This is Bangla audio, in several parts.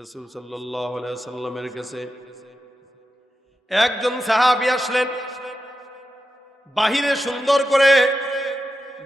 রসুল সাল্লামের কাছে একজন সাহাবি আসলেন। বাহিরে সুন্দর করে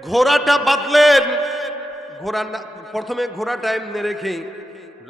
ঘোড়াটা বাঁধলেন। ঘোড়া প্রথমে ঘোড়াটা এমনি রেখে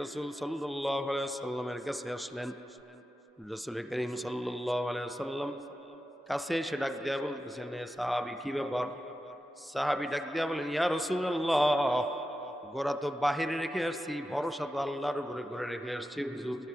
রসুল সাল্লামের কাছে আসলেন। রসুল করিম সাল্লাম কাছে এসে ডাক দেয়া বলতেছেন সাহাবি, কি ব্যাপার? সাহাবি ডাক দেয়া বলেন ইয়া রসুল আল্লাহ গোড়া তো বাহিরে রেখে আসছি, ভরসা তো আল্লাহর উপরে করে রেখে আসছি, হুজুর।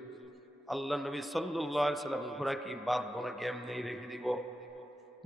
আল্লাহ নবী সাল্লাল্লাহু সাল্লাম ঘোড়া কি বাদ বাঁধবো না কেমনেই রেখে দিব?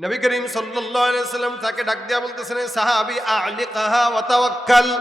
নবী করিম সাল্লাম তাকে ডাক দেয়া বলতেছেন, "এ সাহাবি, আলিকাহা ওয়া তাওয়াক্কাল।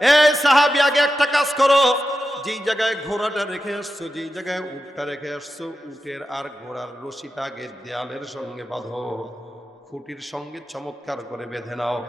এ সাহাবি, আগে একটা কাজ করো। যেই জায়গায় ঘোড়াটা রেখে আসছো, যেই জায়গায় উটটা রেখে আসছো, উটের আর ঘোড়ার রশিটা আগে দেয়ালের সঙ্গে বাঁধো। খুঁটির সঙ্গে চমৎকার করে বেঁধে নাও।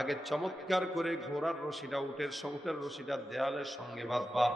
আগে চমৎকার করে ঘোড়ার রশিটা, উটের উটের রশিটা দেয়ালের সঙ্গে বাঁধবা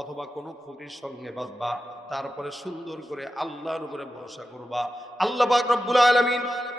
অথবা কোনো খুঁটির সঙ্গে বাঁধবা, তারপরে সুন্দর করে আল্লাহর উপরে ভরসা করবা। আল্লাহ পাক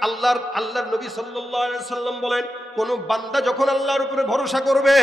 আল্লাহর আল্লাহর নবী সাল্লাম বলেন, কোন বান্দা যখন আল্লাহর উপরে ভরসা করবে,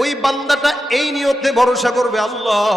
ওই বান্দাটা এই নিয়তে ভরসা করবে, আল্লাহ,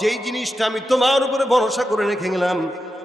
যেই জিনিসটা আমি তোমার উপরে ভরসা করে রেখে গেলাম,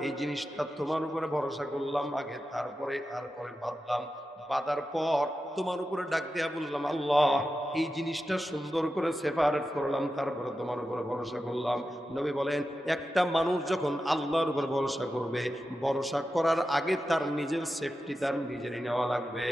এই জিনিসটা তোমার উপরে ভরসা করলাম, আগে তারপরে তারপরে বাঁধলাম। বাঁধার পর তোমার উপরে ডাক দিয়া বললাম, আল্লাহ, এই জিনিসটা সুন্দর করে সেপারেট করলাম, তারপরে তোমার উপরে ভরসা করলাম। নবী বলেন, একটা মানুষ যখন আল্লাহর উপর ভরসা করবে, ভরসা করার আগে তার নিজের সেফটি তার নিজেরই নেওয়া লাগবে।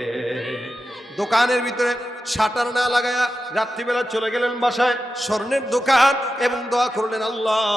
দোকানের ভিতরে শাটার না লাগায়া রাত্রিবেলা চলে গেলেন বাসায়, স্বর্ণের দোকান, এবং দোয়া করলেন, আল্লাহ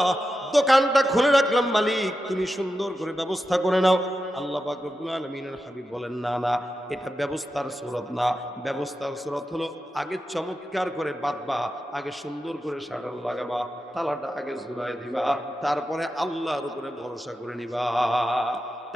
দোকানটা খুলে রাখলাম, মালিক, তুমি সুন্দর করে ব্যবস্থা করে নাও। আল্লাহ রব্বুল আলামিনের হাবিব বলেন, না না, এটা ব্যবস্থার সুরত না। ব্যবস্থার সুরত হলো আগে চমৎকার করে বাঁধবা, আগে সুন্দর করে শাটার লাগাবা, তালাটা আগে ঝুলাই দিবা, তারপরে আল্লাহর উপরে ভরসা করে নিবা।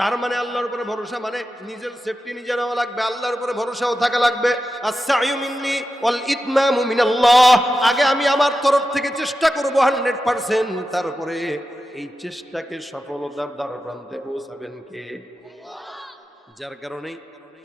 তার মানে আল্লাহর উপরে ভরসা মানে নিজের সেফটি নিজে নেওয়া লাগবে, আল্লাহর উপরে ভরসাও থাকা লাগবে। আগে আমি আমার তরফ থেকে চেষ্টা করব 100% তারপরে এই চেষ্টাকে সফলতার দ্বার প্রান্তে পৌঁছাবেন কে? যার কারণেই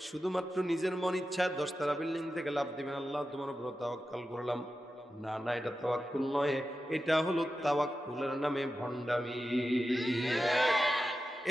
শুধুমাত্র নিজের মন ইচ্ছা, দশতলা বিল্ডিং থেকে লাভ দিবেন আল্লাহ, তোমার উপর তাওয়াক্কাল করলাম। না না, এটা তাওয়াক্কুল নয়, এটা হলো তাওয়াক্কুলের নামে ভণ্ডামি।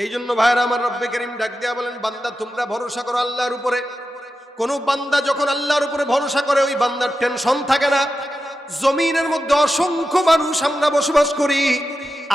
এই জন্য ভাইরা আমার রব্বে করিম ডাক দিয়া বলেন, বান্দা, তোমরা ভরসা করো আল্লাহর উপরে। কোন বান্দা যখন আল্লাহর উপরে ভরসা করে, ওই বান্দার টেনশন থাকে না। জমিনের মধ্যে অসংখ্য মানুষ আমরা বসবাস করি।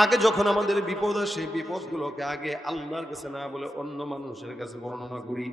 আগে যখন আমাদের বিপদ আসে, বিপদগুলোকে আগে আল্লাহর কাছে না বলে অন্য মানুষের কাছে বর্ণনা করি।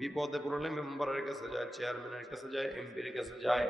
বিপদে পড়লে মেম্বারের কাছে যায়, চেয়ারম্যানের কাছে যায়, এমপির কাছে যায়।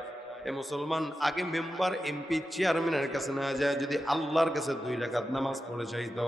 এ মুসলমান আগে মেম্বার, এমপি, চেয়ারম্যানের কাছে না যায়, যদি আল্লাহর কাছে দুই রাকাত নামাজ পড়ে চাইতো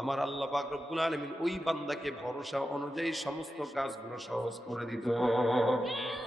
আমার আল্লাহ পাক রব্বুল আলামিন ওই বান্দাকে ভরসা অনুযায়ী সমস্ত কাজগুলো সহজ করে দিত।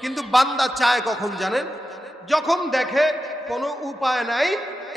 কিন্তু বান্দা চায় কখন জানেন? যখন দেখে কোনো উপায় নাই,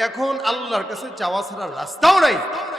এখন আল্লাহর কাছে চাওয়া ছাড়া রাস্তাও নাই।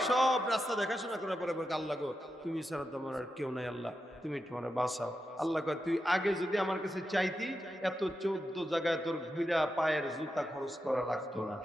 সব রাস্তা দেখাশোনা করার পরে বলে আল্লাহ গো, তুমি ছাড়া তোমার আর কেউ নাই, আল্লাহ। তুমি তোমার বাঁচাও। আল্লাহ কয়, তুই আগে যদি আমার কাছে চাইতি, এত চোদ্দ জায়গায় তোর ঘুরা পায়ের জুতা খরচ করা লাগতো না।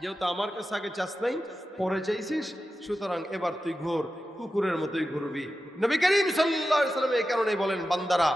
যেহেতু আমার কাছে আগে চাস নাই, পরে চাইছিস, সুতরাং এবার তুই ঘোর, কুকুরের মতোই ঘুরবি। নবী করিম সাল্লাম এই কারণে বলেন, বান্দারা,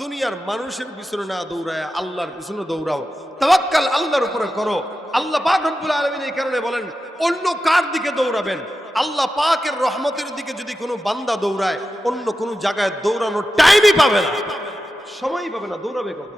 দুনিয়ার মানুষের পিছনে না দৌড়ায়, আল্লাহর পিছনে দৌড়াও। তাওয়াক্কাল আল্লাহর উপরে করো আল্লাহ পাক রব্বুল আলামিন এই কারণে বলেন অন্য কার দিকে দৌড়াবেন আল্লাহ পাকের রহমতের দিকে যদি কোনো বান্দা দৌড়ায় অন্য কোনো জায়গায় দৌড়ানোর টাইমই পাবে না সময়ই পাবে না দৌড়াবে কত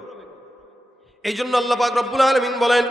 এই জন্য আল্লাহ পাক রব্বুল আলামিন বলেন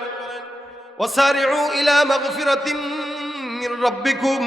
وسارعوا إلى مغفرة من ربكم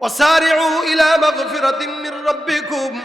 وسارعوا إلى مغفرة من ربكم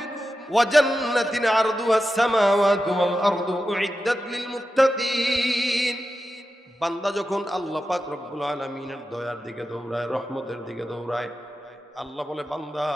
وجنة عرضها السماوات والأرض أعدت للمتقين বান্দা যখন আল্লাহ পাক রব্বুল আলমিনের দয়ার দিকে দৌড়ায়, রহমতের দিকে দৌড়ায়, আল্লাহ বলে, বান্দা,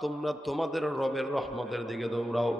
তোমরা তোমাদের রবের রহমতের দিকে দৌড়াও।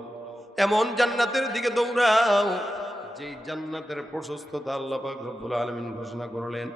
এমন জান্নাতের দিকে দৌড়াও যে জান্নাতের প্রশস্ততা আল্লাহ পাক রব্বুল আলমিন ঘোষণা করলেন।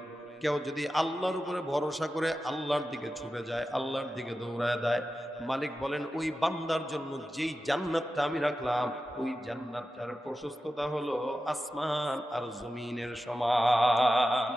কেউ যদি আল্লাহর উপরে ভরসা করে আল্লাহর দিকে ছুটে যায়, আল্লাহর দিকে দৌড়ায় দেয়, মালিক বলেন, ওই বান্দার জন্য যেই জান্নাতটা আমি রাখলাম, ওই জান্নাতটার প্রশস্ততা হলো আসমান আর জমিনের সমান।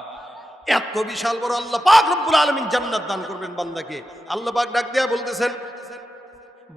এত বিশাল বড় আল্লাহ পাক রব্বুল আলামিন জান্নাত দান করবেন বান্দাকে। আল্লাহ পাক ডাক দেয়া বলতেছেন,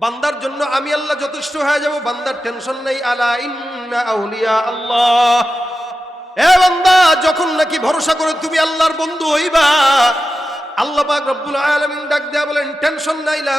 বান্দার জন্য আমি আল্লাহ যথেষ্ট হয়ে যাব, বান্দার টেনশন নেই, আলা ইন্না আউলিয়া আল্লাহ। বান্দা, যখন নাকি ভরসা করে তুমি আল্লাহর বন্ধু হইবা, আল্লাহ পাক রব্বুল আলামিন ডাক দেয়া বলেন, টেনশন নাই, লা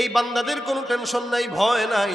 এই বান্দাদের কোনো টেনশন নাই, ভয় নাই,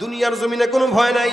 দুনিয়ার জমিনে কোনো ভয় নাই।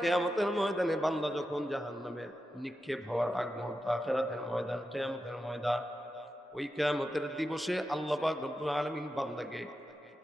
কেয়ামতের ময়দানে বান্দা যখন নিক্ষেপ হওয়ার আগ মুহূর্ত, আখেরাতের ময়দান, কেয়ামতের ময়দান, ওই কেয়ামতের দিবসে আল্লাহ পাক রব্বুল বান্দাকে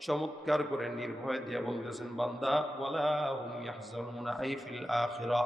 চমৎকার করে নির্ভয় দিয়ে বলতেছেন, বান্দা, ওয়ালা হুম ইয়াহজানুনা আই ফিল আখিরা।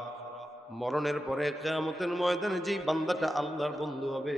মরণের পরে কেয়ামতের ময়দানে যেই বান্দাটা আল্লাহর বন্ধু হবে,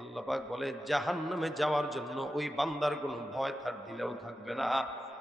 আল্লাহ পাক বলে, জাহান্নামে যাওয়ার জন্য ওই বান্দার কোনো ভয় থার দিলেও থাকবে না।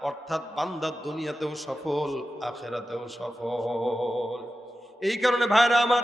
অর্থাৎ বান্দার দুনিয়াতেও সফল, আখেরাতেও সফল। এই কারণে ভাইরা আমার,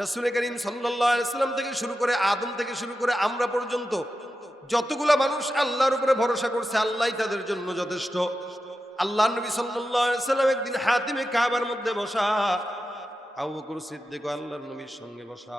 রাসূল করিম সাল্লাম থেকে শুরু করে আদম থেকে শুরু করে আমরা পর্যন্ত যতগুলা মানুষ আল্লাহর উপরে ভরসা করছে, আল্লাহই তাদের জন্য যথেষ্ট। আল্লাহ নবী সাল্লাম একদিন হাতিমে কাবার মধ্যে বসা আবু বকর সিদ্দিক আল্লাহর নবীর সঙ্গে বসা।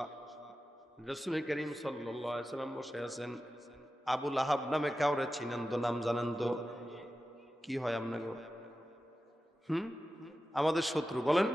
রসুল করিম সাল্লাম বসে আছেন আবুল আহাব নামে কাউরে চিনেন তো, নাম জানেন তো? কি হয় আপনাকে? হুম? আমাদের শত্রু, বলেন?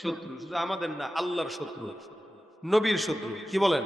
শত্রু, শুধু আমাদের না, আল্লাহর শত্রু, নবীর শত্রু, কি বলেন?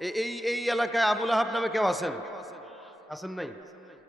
এই এই এলাকায় আবুল আহাব নামে কেউ আছেন? আছেন নাই?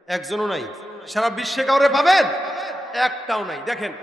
একজনও নাই? সারা বিশ্বে কাউরে পাবেন? একটাও নাই। দেখেন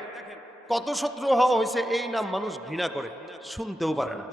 কত শত্রু হওয়া হয়েছে, এই নাম মানুষ ঘৃণা করে, শুনতেও পারে না।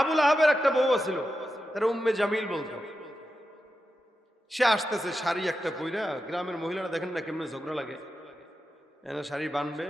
আবুল আহাবের একটা বউ ছিল তার উম্মে জামিল বলতো। সে আসতেছে, শাড়ি একটা পইরা, গ্রামের মহিলারা দেখেন না কেমনে ঝগড়া লাগে। শাড়ি বানবে,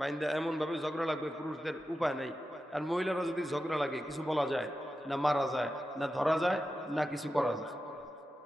বাইন্দা এমন ভাবে ঝগড়া লাগবে, পুরুষদের উপায় নাই। আর মহিলারা যদি ঝগড়া লাগে, কিছু বলা যায়, না মারা যায়, না ধরা যায়, না কিছু করা যায়।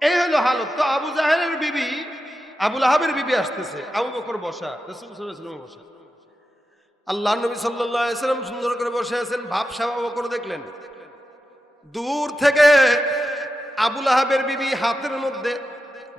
এই হলো হালত। তো আবু জাহেলের বিবি আবুল আহাবের বিবি আসতেছে, আবু বকর বসা বসা। আল্লাহ নবী সাল্লাম সুন্দর করে বসে আছেন ভাব সাবা বকর দেখলেন। দূর থেকে আবুল আহাবের বিবি হাতের মধ্যে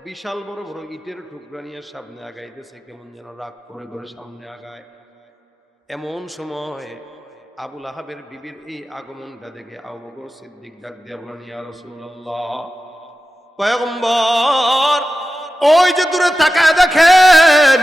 বিশাল বড় বড় ইটের টুকরা নিয়ে সামনে আগাইতেছে, কেমন যেন রাগ করে করে সামনে আগায়। এমন সময় আবুল আহাবের বিবির এই আগমনটা দেখে আবু বকর সিদ্দিক ডাক দিয়া বলেন, ইয়া রাসূলুল্লাহ, পয়গম্বর ওই যে দূরে তাকায় দেখেন,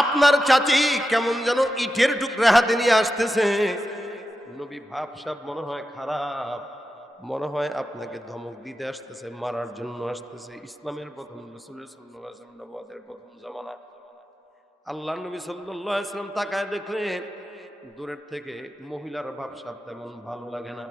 আপনার চাচি কেমন যেন ইটের টুকরা হাতে নিয়ে আসতেছে। নবী ভাবসাব মনে হয় খারাপ, মনে হয় আপনাকে ধমক দিতে আসতেছে, মারার জন্য আসতেছে। ইসলামের প্রথম রসুলের সাল্লামের প্রথম জামানা। আল্লাহ নবী সাল্লাম তাকায় দেখলেন, দূরের থেকে মহিলার ভাবসাব তেমন ভালো লাগে না।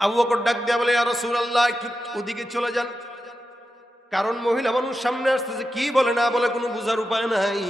আবু বকর ডাক দিয়া বলে আর রসুল আল্লাহ একটু ওদিকে চলে যান। কারণ মহিলা মানুষ সামনে আসতেছে, কি বলে না বলে কোনো বোঝার উপায় নাই।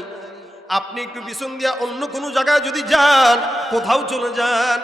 আপনি একটু পিছন দিয়া অন্য কোনো জায়গায় যদি যান, কোথাও চলে যান।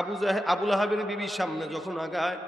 আবু আবুল আহাবের বিবির সামনে যখন আগায়,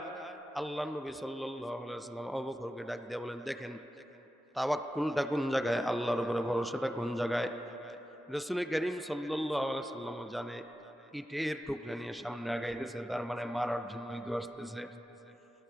আল্লাহ নবী সাল্লাম অবকরকে ডাক দিয়া বলেন, দেখেন, তাওয়াক্কুলটা কোন জায়গায়? আল্লাহর উপরে ভরসাটা কোন জায়গায়? রসুল করিম সাল্লাম জানে, ইটের টুকরা নিয়ে সামনে আগাইতেছে, তার মানে মারার জন্যই তো আসতেছে।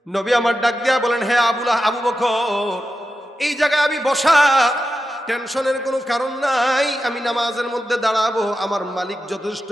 নবী আমার ডাক দিয়া বলেন, হে আবুল আবু বকর, এই জায়গায় আমি বসা, টেনশনের কোনো কারণ নাই, আমি নামাজের মধ্যে দাঁড়াবো, আমার মালিক যথেষ্ট,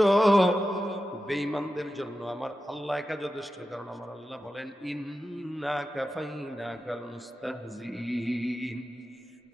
বেঈমানদের জন্য আমার আল্লাহ একা যথেষ্ট, কারণ আমার আল্লাহ বলেন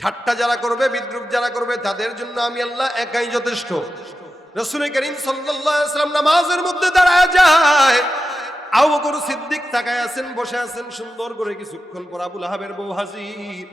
ঠাট্টা যারা করবে, বিদ্রুপ যারা করবে, তাদের জন্য আমি আল্লাহ একাই যথেষ্ট। রসুল করিম সাল্লাম নামাজের মধ্যে দাঁড়ায় যায় আবু সিদ্দিক তাকায় আছেন, বসে আছেন, সুন্দর করে কিছুক্ষণ পর আবুল আহাবের বউ হাজির।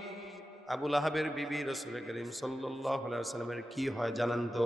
আবুল আহাবের বিবি রসুল করিম সাল্লামের কি হয় জানেন তো?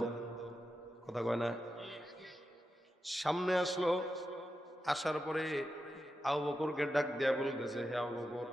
কথা কয় না? সামনে আসলো, আসার পরে আবু বকরকে ডাক দেয়া বলতেছে, হে আবু বকর,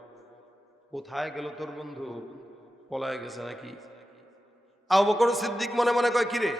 কোথায় গেল তোর বন্ধু? পলায় গেছে নাকি? আবু বকর সিদ্দিক মনে মনে কয়, কিরে,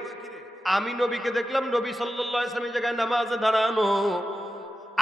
আমি নবীকে দেখলাম নবী ওয়াসাল্লাম জায়গায় নামাজে দাঁড়ানো।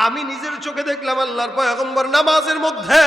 আমি নিজের চোখে দেখলাম আল্লাহর পয়গম্বর নামাজের মধ্যে।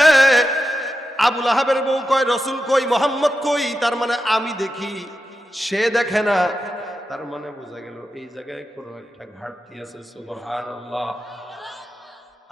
আবুল আহাবের বউ কয়, রসুল কই, মোহাম্মদ কই? তার মানে আমি দেখি সে দেখে না। তার মানে বোঝা গেল এই জায়গায় কোনো একটা ঘাটতি আছে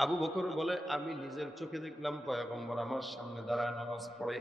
আবু বকর বলে, আমি নিজের চোখে দেখলাম পয়গম্বর আমার সামনে দাঁড়ায় নামাজ পড়ে।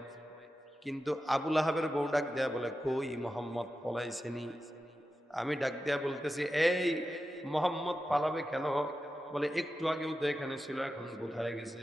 কিন্তু আবুল আহাবের বউ ডাক দেয়া বলে, কই মোহাম্মদ পলাইছেনি? আমি ডাক দেয়া বলতেছি, এই মোহাম্মদ পালাবে কেন? বলে, একটু আগেও তো এখানে ছিল, এখন কোথায় গেছে?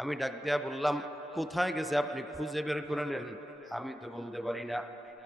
আমি ডাক দেয়া বললাম, কোথায় গেছে? আপনি খুঁজে বের করে নেন। আমি তো বলতে পারি না।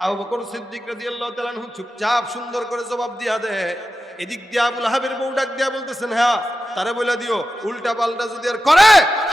আবু বকর সিদ্দিক রাদিয়াল্লাহু তাআলা চুপচাপ সুন্দর করে জবাব দিয়া দেয়। এদিক দিয়ে আবুল হাবের বউ ডাক দিয়া বলতেছেন হ্যাঁ তারে বলে দিও, উল্টা পাল্টা যদি আর করে,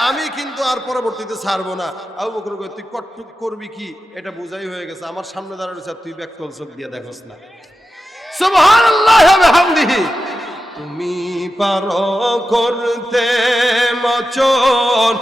আমি কিন্তু আর পরবর্তীতে ছাড়বো না। আবু বকর তুই কটটুক করবি কি? এটা বোঝাই হয়ে গেছে, আমার সামনে দাঁড়ানো তুই ব্যাকতল চোখ দিয়ে দেখোস না। সুবহানাল্লাহ ওয়া বিহামদিহি। তুমি পারো করতে মচন,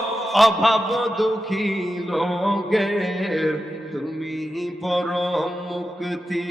অভাব দুঃখী লোকের। তুমি পরম মুক্তি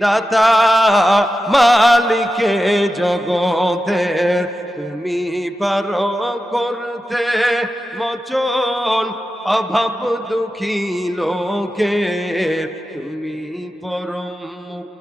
দাতা, মালিকে জগতের। তুমি পারো করতে মচন, অভাব দুঃখী লোকের। তুমি পরম মুক্তি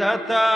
দাতা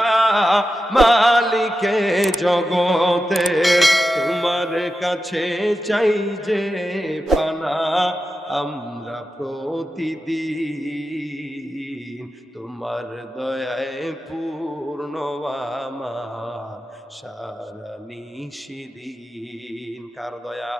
মালিকে জগতে তোমার কাছে চাই যে পানা, আমরা প্রতিদিন তোমার দয়ায় পূর্ণ আমার সারা নিশিদিন কার দয়া?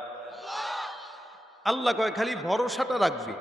আল্লাহ কয়, খালি ভরসাটা রাখবি।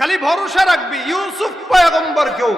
খালি ভরসা রাখবি, ইউসুফ পয়গম্বর কেউ।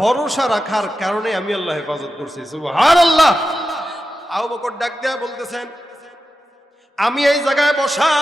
ভরসা রাখার কারণে আমি আল্লাহ হেফাজত করছি, সুবহানাল্লাহ। আবু বকর ডাক দেয়া বলতেছেন, আমি এই জায়গায় বসা,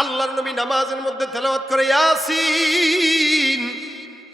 আল্লাহর নবী নামাজের মধ্যে তেলাওয়াত করে, ইয়াসিন,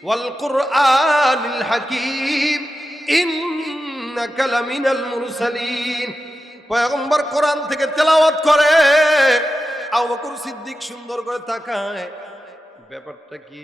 ওয়াল কুরআনিল হাকীম, ইন্নাকা লামিনাল মুরসালিন। পয়গম্বর কোরআন থেকে তেলাওয়াত করে, আবু বকর সিদ্দিক সুন্দর করে তাকায় ব্যাপারটা কি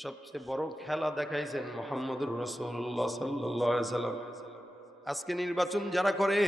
সবচেয়ে বড় খেলা দেখাইছেন মোহাম্মদুর রসুল্লাহ সাল্লাম? আজকে নির্বাচন যারা করে,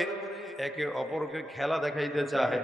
একে অপরকে খেলা দেখাইতে চায়।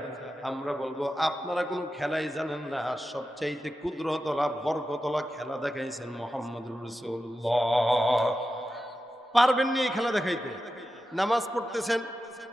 আমরা বলব, আপনারা কোনো খেলাই জানেন না সবচাইতে কুদরতলা, বরকতলা খেলা দেখাইছেন মোহাম্মদুর রসুল্লাহ পারবেন নি এই খেলা দেখাইতে? নামাজ পড়তেছেন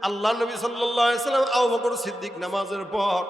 আল্লাহ নবী সাল্লাম বকর সিদ্দিক নামাজের পর,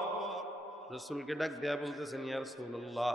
রসুলকে ডাক দেয়া বলতেছেন, ইয়া রাসূলুল্লাহ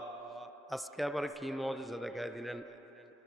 আজকে আবার কি মজা দেখায় দিলেন?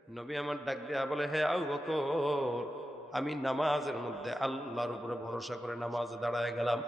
নবী আমার ডাক দেয়া বলে, হে আবু বকর, আমি নামাজের মধ্যে আল্লাহর উপরে ভরসা করে নামাজে দাঁড়ায় গেলাম।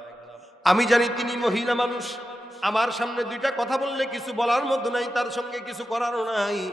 আমি জানি তিনি মহিলা মানুষ। আমার সামনে দুইটা কথা বললে কিছু বলার মধ্যে নাই, তার সঙ্গে কিছু করারও নাই।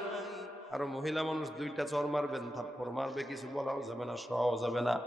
আরও মহিলা মানুষ দুইটা চর মারবেন, থাপ্পড় মারবে, কিছু বলাও যাবে না সহাও যাবে না।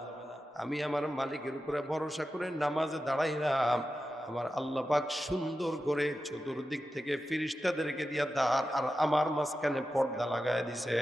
আমি আমার মালিকের উপরে ভরসা করে নামাজে দাঁড়াইলাম। আমার আল্লাহ পাক সুন্দর করে চতুর্দিক থেকে ফিরিস্তাদেরকে দিয়া দাঁড় আর আমার মাঝখানে পর্দা লাগায় দিছে।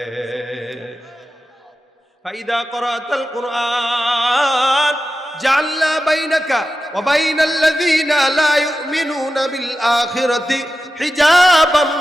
ফাইদা করাতাল কুরআন জাআলনা বাইনাকা ওয়া বাইনাল লাযিনা লা ইউমিনুনা বিল আখিরাতি হিজাবাম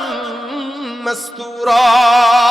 মাসতুরা।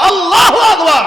আল্লাহু আকবার।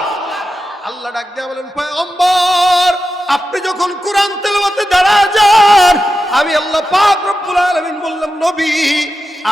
আল্লাহ ডাক দিয়া বলেন, পয়গম্বর! আপনি যখন কোরআন তেলাওয়াতে দাঁড়া যান, আমি আল্লাহ পাক রব্বুল আলামিন বললাম, নবী,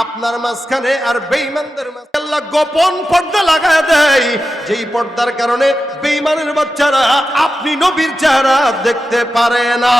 আপনার মাঝখানে আর বেঈমানদের আল্লাহ গোপন পর্দা লাগায় দেয়। যেই পর্দার কারণে বেঈমানের বাচ্চারা আপনি নবীর চেহারা দেখতে পারে না।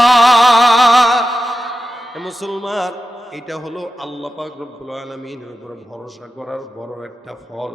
মুসলমান, এটা হলো আল্লাহ পাক রব্বুল আলামিনের উপর ভরসা করার বড় একটা ফল।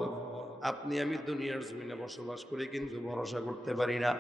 আপনি, আমি দুনিয়ার জমিনে বসবাস করি, কিন্তু ভরসা করতে পারি না।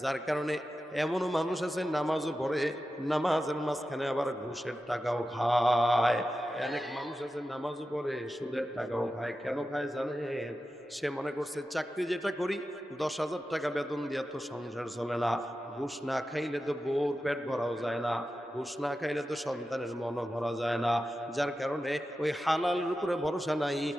যার কারণে এমনও মানুষ আছে, নামাজও পড়ে, নামাজের মাঝখানে আবার ঘুষের টাকাও খায়। অনেক মানুষ আছে, নামাজও পড়ে, সুদের টাকাও খায়। কেন খায় জানেন? সে মনে করছে, চাকরি যেটা করি, দশ হাজার টাকা বেতন দিয়া তো সংসার চলে না। ঘুষ না খাইলে তো বউর পেট ভরাও যায় না। ঘুষ না খাইলে তো সন্তানের মনও ভরা যায় না। যার কারণে ওই হালালের উপরে ভরসা নাই,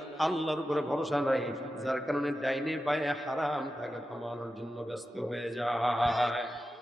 আল্লাহর উপরে ভরসা নাই। যার কারণে ডাইনে বায়ে হারাম টাকা কামানোর জন্য ব্যস্ত হয়ে যায়।